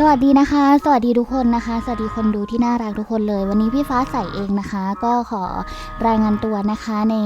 สวัสดีนะคะ สวัสดีทุกคนนะคะ สวัสดีคนดูที่น่ารักทุกคนเลย วันนี้พี่ฟ้าใสเองนะคะ ก็ขอรายงานตัวนะคะใน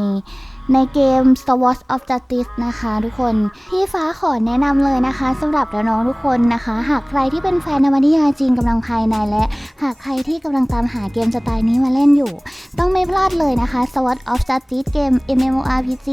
ในเกม Star Wars of Justice นะคะ ทุกคน พี่ฟ้าขอแนะนำเลยนะคะสำหรับน้องๆทุกคนนะคะ หากใครที่เป็นแฟนนวนิยายจีนกำลังภายในและ หากใครที่กำลังตามหาเกมสไตล์นี้มาเล่นอยู่ ต้องไม่พลาดเลยนะคะ Star Wars of Justice เกม MMORPG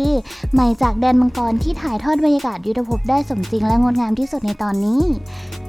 ใหม่จากแดนมังกรที่ถ่ายทอดบรรยากาศยุทธภพได้สมจริงและงดงามที่สุดในตอนนี้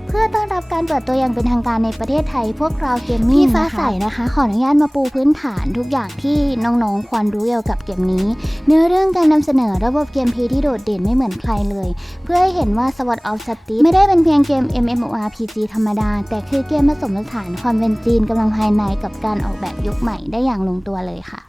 เพื่อต้อนรับการเปิดตัวอย่างเป็นทางการในประเทศไทยพวกเราเกมมิ่งพี่ฟ้าใสนะคะ ขออนุญาตมาปูพื้นฐานทุกอย่างที่น้องๆ ควรรู้เกี่ยวกับเกมนี้ เนื้อเรื่องการนำเสนอระบบเกมเพลย์ที่โดดเด่นไม่เหมือนใครเลย เพื่อให้เห็นว่า Sword of Justice ไม่ได้เป็นเพียงเกม MMORPG ธรรมดา แต่คือเกมผสมผสานความเป็นจีนกำลังภายในกับการออกแบบยุคใหม่ได้อย่างลงตัวเลยค่ะ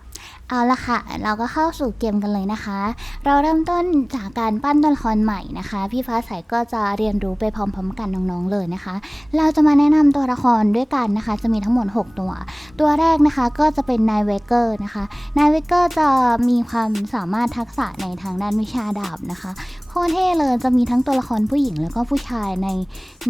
เอาละค่ะ เราก็เข้าสู่เกมกันเลยนะคะ เราเริ่มต้นจากการปั้นตัวละครใหม่นะคะ พี่ฟ้าใสก็จะเรียนรู้ไปพร้อมๆ กันน้องๆเลยนะคะ เราจะมาแนะนำตัวละครด้วยกันนะคะ จะมีทั้งหมด 6 ตัว ตัวแรกนะคะก็จะเป็นนายเวเกอร์นะคะ นายเวเกอร์จะมีความสามารถทักษะในทางด้านวิชาดาบนะคะโคตรเท่เลยจะมีทั้งตัวละครผู้หญิงแล้วก็ผู้ชายใน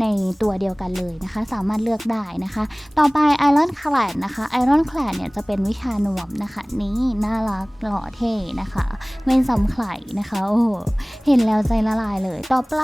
ในตัวเดียวกันเลยนะคะ สามารถเลือกได้นะคะ ต่อไปไอรอนคล d นะคะไอรอนคล d เนี่ยจะเป็นวิชานวมนะคะ นี่น่ารักหล่อเท่นะคะไม่ซ้ำใครนะคะโอ้โหเห็นแล้วใจละลายเลย ต่อไป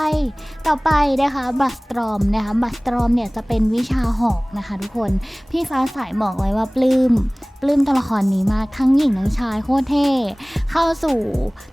ต่อไปนะคะบัสตรอมนะคะบัสตรอมเนี่ยจะเป็นวิชาหอกนะคะ ทุกคนพี่ฟ้าสายบอกเลยว่าปลื้มปลื้มตัวละครนี้มากทั้งหญิงทั้งชายโคตรเท่เข้าสู่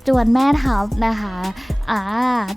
จวนแม่ทัพนะคะอ่า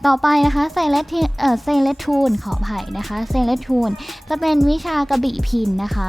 ต่อไปนะคะเซเลตเอ่อเซเลทูนขออภัยนะคะเซเลทูนจะเป็นวิชากระบี่พินนะคะ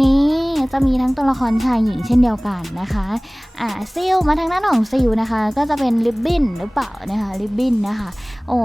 นี่จะมีทั้งตัวละครชายหญิงเช่นเดียวกันนะคะอ่าซิลมาทางด้านของซิลนะคะ ก็จะเป็นริบบินหรือเปล่านะคะริบบินนะคะ โอ้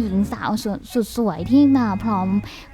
หญิงสาวสุดสุดสวยที่มาพร้อม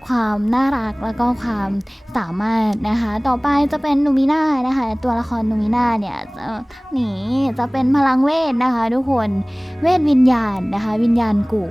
ความน่ารักแล้วก็ความสามารถนะคะ ต่อไปจะเป็นนูมิน่านะคะ ตัวละครนูมิน่าเนี่ยนี่จะเป็นพลังเวทนะคะ ทุกคนเวทวิญญาณนะคะ วิญญาณกู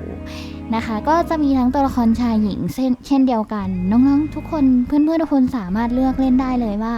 นะคะ ก็จะมีทั้งตัวละครชายหญิงเช่นเดียวกัน น้องๆทุกคนเพื่อนๆทุกคนสามารถเลือกเล่นได้เลยว่า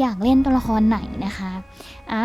อยากเล่นตัวละครไหนนะคะอ่า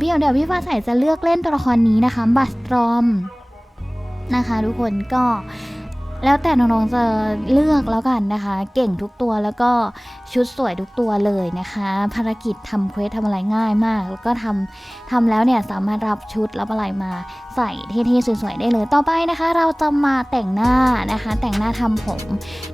พี่เดี๋ยวพี่ฟ้าใสจะเลือกเล่นตัวละครนี้นะคะ บัสตรอมนะคะ ทุกคนก็แล้วแต่น้องๆจะเลือกแล้วกันนะคะ เก่งทุกตัวแล้วก็ ชุดสวยทุกตัวเลยนะคะ ภารกิจทำเควสทำอะไรง่ายมาก แล้วก็ทำทำแล้วเนี่ยสามารถรับชุดรับอะไรมาใส่เท่ๆสวยๆได้เลย ต่อไปนะคะ เราจะมาแต่งหน้านะคะ แต่งหน้าทำผม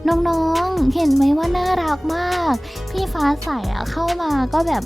น้องๆ เห็นไหมว่าน่ารักมาก พี่ฟ้าใสเข้ามาก็แบบ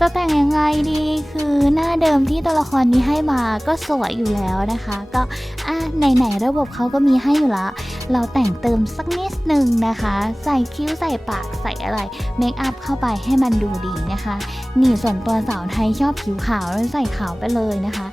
จะแต่งยังไงดีคือหน้าเดิมที่ตัวละครนี้ให้มาก็สวยอยู่แล้วนะคะ ก็อะไหนๆระบบเขาก็มีให้อยู่ละเราแต่งเติมสักนิดนึงนะคะ ใส่คิ้วใส่ปากใส่อะไรเมคอัพเข้าไปให้มันดูดีนะคะนี่ส่วนตัวสาวไทยชอบผิวขาวแล้วใส่ขาวไปเลยนะคะ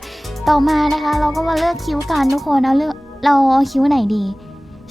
ต่อมานะคะเราก็มาเลือกคิ้วกันทุกคนเอาเลือกเราเอาคิ้วไหนดี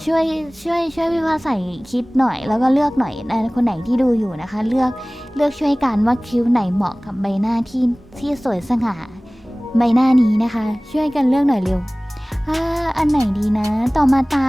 ช่วยช่วยช่วยพี่ว่าใส่คิดหน่อย แล้วก็เลือกหน่อยนะคนไหนที่ดูอยู่นะคะ เลือกเลือกช่วยกันว่าคิ้วไหนเหมาะกับใบหน้าที่ที่สวยสง่าใบหน้านี้นะคะ ช่วยกันเลือกหน่อยเร็วอ่าอันไหนดีนะ ต่อมาตา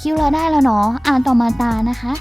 คิ้วเราได้แล้วเนาะอ่าต่อมาตานะคะ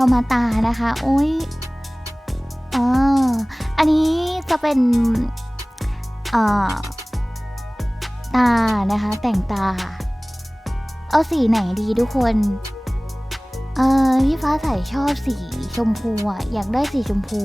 ตมาตานะคะ โอ้ยอ่าอันนี้จะเป็นเอ่อตานะคะ แต่งตา เอาสีไหนดีทุกคน เออพี่ฟ้าใส่ชอบสีชมพูอะอยากได้สีชมพู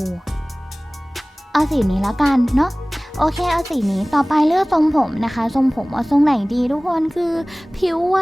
เอาสีนี้แล้วกันเนาะโอเคเอาสีนี้ต่อไปเลือกทรงผมนะคะ ทรงผมเอาทรงไหนดีทุกคนคือผิวไหว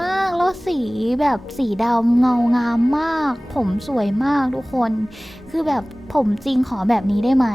มาก สีแบบสีดำเงางามมาก ผมสวยมากทุกคน คือแบบผมจริงขอแบบนี้ได้ไหม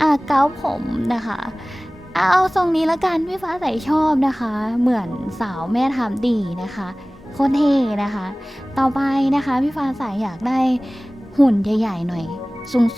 อะเก้าผมนะคะอะเอาทรงนี้ละกันพี่ฟ้าใส่ชอบนะคะ เหมือนสาวแม่ทำดีนะคะโคตรเท่นะคะ ต่อไปนะคะพี่ฟ้าใสอยากได้หุ่นใหญ่ๆหน่อย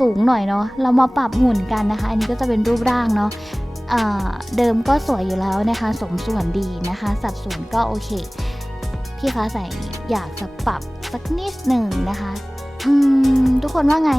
สูงๆหน่อยเนาะเรามาปรับหุ่นกันนะคะ อันนี้ก็จะเป็นรูปร่างเนาะ เดิมก็สวยอยู่แล้วนะคะ สมส่วนดีนะคะ สัดส่วนก็โอเค พี่ฟ้าใสอยากจะปรับสักนิดหนึ่งนะคะอืมทุกคนว่าไง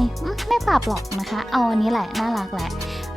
ไม่ปรับหรอกนะคะ เอาอันนี้แหละ น่ารักแหละ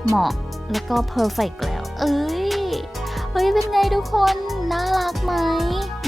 เหมาะแล้วก็เพอร์เฟกแล้ว เอ้ยเฮ้ย เป็นไงทุกคน น่ารักไหม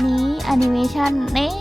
นี้แอนิเมชันนี่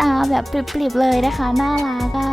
ตาแบบปริบๆเลยนะคะ น่ารักอะ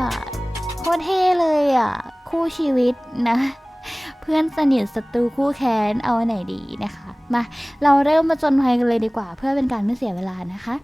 โคตรเท่เลยอะคู่ชีวิตนะ พื่อนสนิทศัตรูคู่แค้นเอาไหนดีนะคะ มาเราเริ่มมาจนภัยกันเลยดีกว่า เพื่อเป็นการไม่เสียเวลานะคะ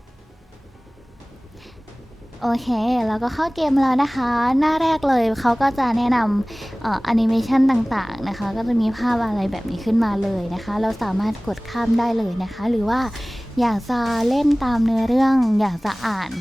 โอเค แล้วก็เข้าเกมแล้วนะคะ หน้าแรกเลยเขาก็จะแนะนำเอ่อแอนิเมชันต่างๆนะคะ ก็จะมีภาพอะไรแบบนี้ขึ้นมาเลยนะคะ เราสามารถกดข้ามได้เลยนะคะ หรือว่าอยากจะเล่นตามเนื้อเรื่อง อยากจะอ่าน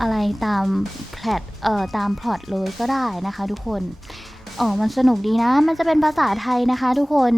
อะไรตามแพลตเอ่อตามพล็อตเลยก็ได้นะคะทุกคน อ๋อ มันสนุกดีนะ มันจะเป็นภาษาไทยนะคะ ทุกคน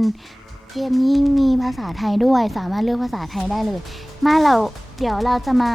เกมนี้มีภาษาไทยด้วย สามารถเลือกภาษาไทยได้เลย มาเรา เดี๋ยวเราจะมา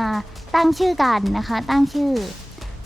ตั้งชื่อกันนะคะ ตั้งชื่อ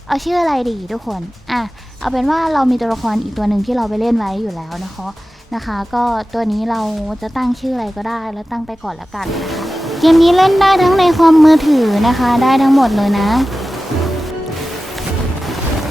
เอาชื่ออะไรดีทุกคน อะ เอาเป็นว่าเรามีตัวละครอีกตัวหนึ่งที่เราไปเล่นไว้อยู่แล้วนะคะ นะคะ ก็ตัวนี้เราจะตั้งชื่ออะไรก็ได้ แล้วตั้งไปก่อนแล้วกันนะคะ เกมนี้เล่นได้ทั้งในคอมมือถือนะคะ ได้ทั้งหมดเลยนะ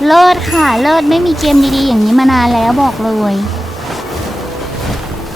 เลิศค่ะ เลิศไม่มีเกมดีๆ อย่างนี้มานานแล้วบอกเลย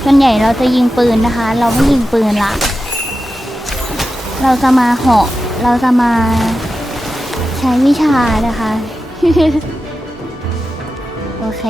ส่วนใหญ่เราจะยิงปืนนะคะ เราไม่ยิงปืนละ เราจะมาเหาะ เราจะมาใช้วิชานะคะ โอเค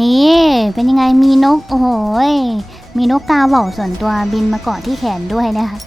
นี่ เป็นยังไงมีนก โอ้โหมีนกกาบอกส่วนตัวบินมาเกาะที่แขนด้วยนะคะ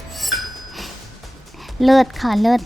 เลิศค่ะเลิศ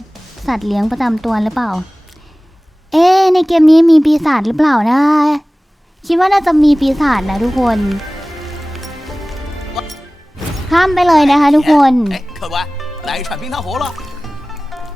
สัตว์เลี้ยงประจำตัวหรือเปล่า เอ๊ในเกมนี้มีปีศาจหรือเปล่านะ คิดว่าน่าจะมีปีศาจนะทุกคน ข้ามไปเลยนะคะทุกคน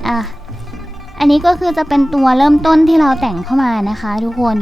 อะอันนี้ก็คือจะเป็นตัวเริ่มต้นที่เราแต่งเข้ามานะคะ ทุกคน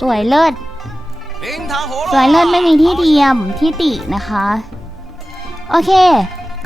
สวยเลิศสวยเลิศไม่มีที่เทียมที่ตินะคะ โอเค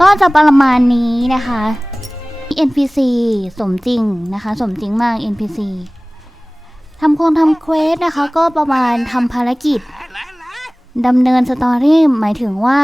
ก็จะประมาณนี้นะคะ NPC สมจริงนะคะ สมจริงมาก NPC ทำโครงทำเควสนะคะ ก็ประมาณทำภารกิจดำเนินสตอรี่หมายถึงว่า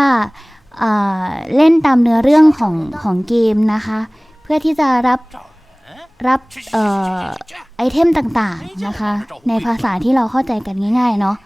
เล่นตามเนื้อเรื่องของของเกมนะคะ เพื่อที่จะรับ รับออไอเทมต่างๆนะคะ ในภาษาที่เราเข้าใจกันง่าย ๆ เนาะ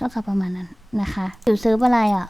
ก็จะประมาณนั้นนะคะอยู่ซื้ออะไรอะ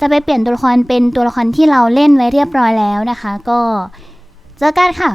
จะไปเปลี่ยนตัวละครเป็นตัวละครที่เราเล่นไว้เรียบร้อยแล้วนะคะ ก็เจอกันค่ะ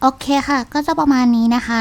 โอเคค่ะ ก็จะประมาณนี้นะคะ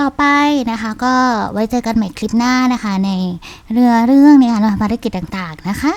ต่อไปนะคะ ก็ไว้เจอกันใหม่คลิปหน้านะคะ ในเรือเรื่องในการทำภารกิจต่างๆนะคะ